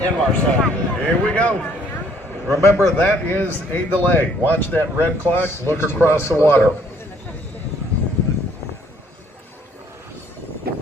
Inmarsat. Here we go. Remember, that is a delay. Watch that red clock. Look across the water.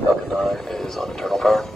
Falcon 9 is on internal power.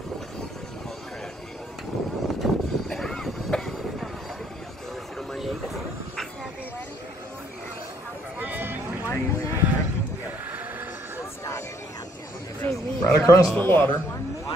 Right across the water.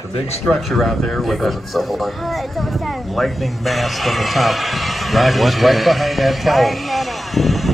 The big structure out there with a and self-align. It's almost done. lightning mast on the top. Roger's right behind that One tower. minute.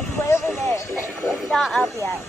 It's way over there. It's not up yet.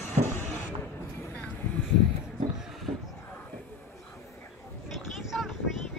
It keeps on freezing.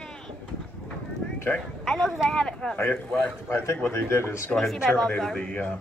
Okay. I know because I have it from. I, well, I I think what they did is go ahead and see terminated the, uh,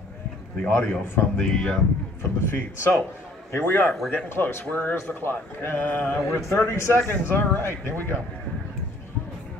the audio from the, um, from the feed. So, here we are, we're getting close. Where is the clock? Uh, we're 30 seconds, all right, here we go.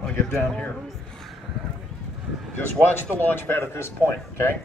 I'll get down here. Just watch the launch pad at this point, okay?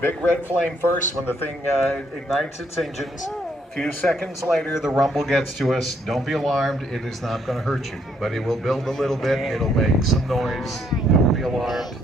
Big red flame first when the thing uh, ignites its engines. A few seconds later, the rumble gets to us. Don't be alarmed. It is not going to hurt you, but it will build a little bit. It'll make some noise. Don't be alarmed.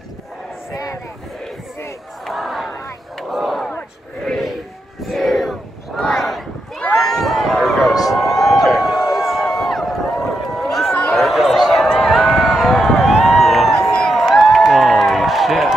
Seven, six, five, four, three, two, one. There it goes. Okay. There it goes. Holy shit.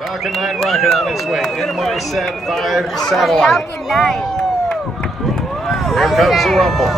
Falcon 9 rocket on its way. Inmarsat 5 satellite. Falcon 9. Here comes the rumble.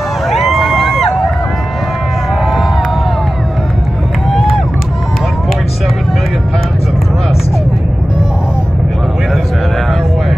1.7 million pounds of thrust. And the Wow, wind that's is blowing badass. our way.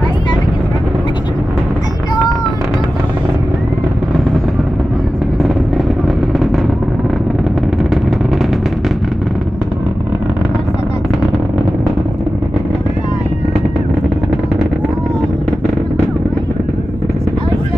My stomach is rumbling. I know.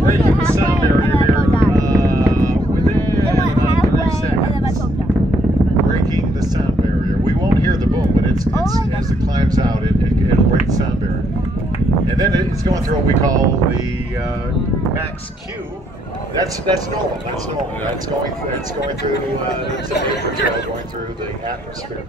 Breaking the sound barrier here. Uh, within about 30 seconds. breaking the sound barrier. We won't hear the boom, but it's, it's Oh, as it climbs out, it, it, it'll break the sound barrier. And then it's going through what we call the uh, max Q. That's that's normal. That's normal. That's going it's going through uh, it's going through the atmosphere.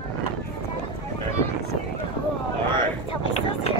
All right.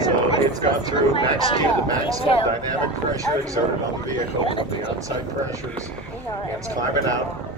So it's gone through max Q, the maximum dynamic pressure exerted on the vehicle from the outside pressures. And it's climbing out.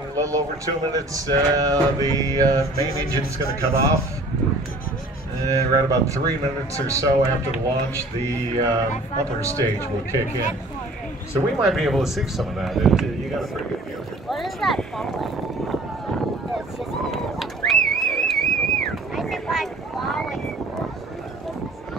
A little over two minutes, uh, the uh, main is going to come off. And right about three minutes or so after the launch, the uh, upper stage will kick in. So we might be able to see some of that. It, uh, you got a pretty good view. What is that like? It's I said falling.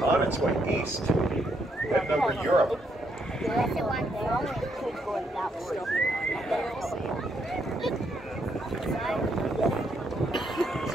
On its way east, heading over Europe. I said like they only could go in that way.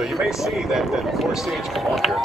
So you may see that, that four stage come off here.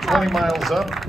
20 miles up.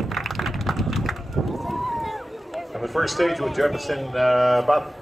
And the first stage will jettison uh, about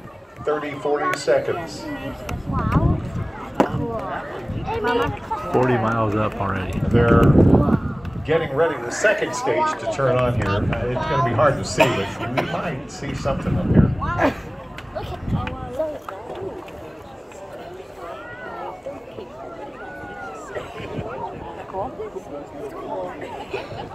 30, 40 seconds. 40 miles up already. They're getting ready the second stage to turn on here. Uh, It's going to be hard to see, but we might see something up here.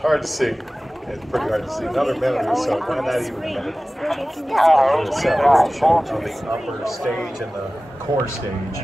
Hard to see. It's pretty hard to see. Another minute or so, why not even a minute? Separation of the upper stage and the core stage.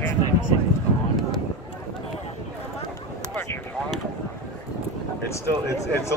It's still, it's, it's a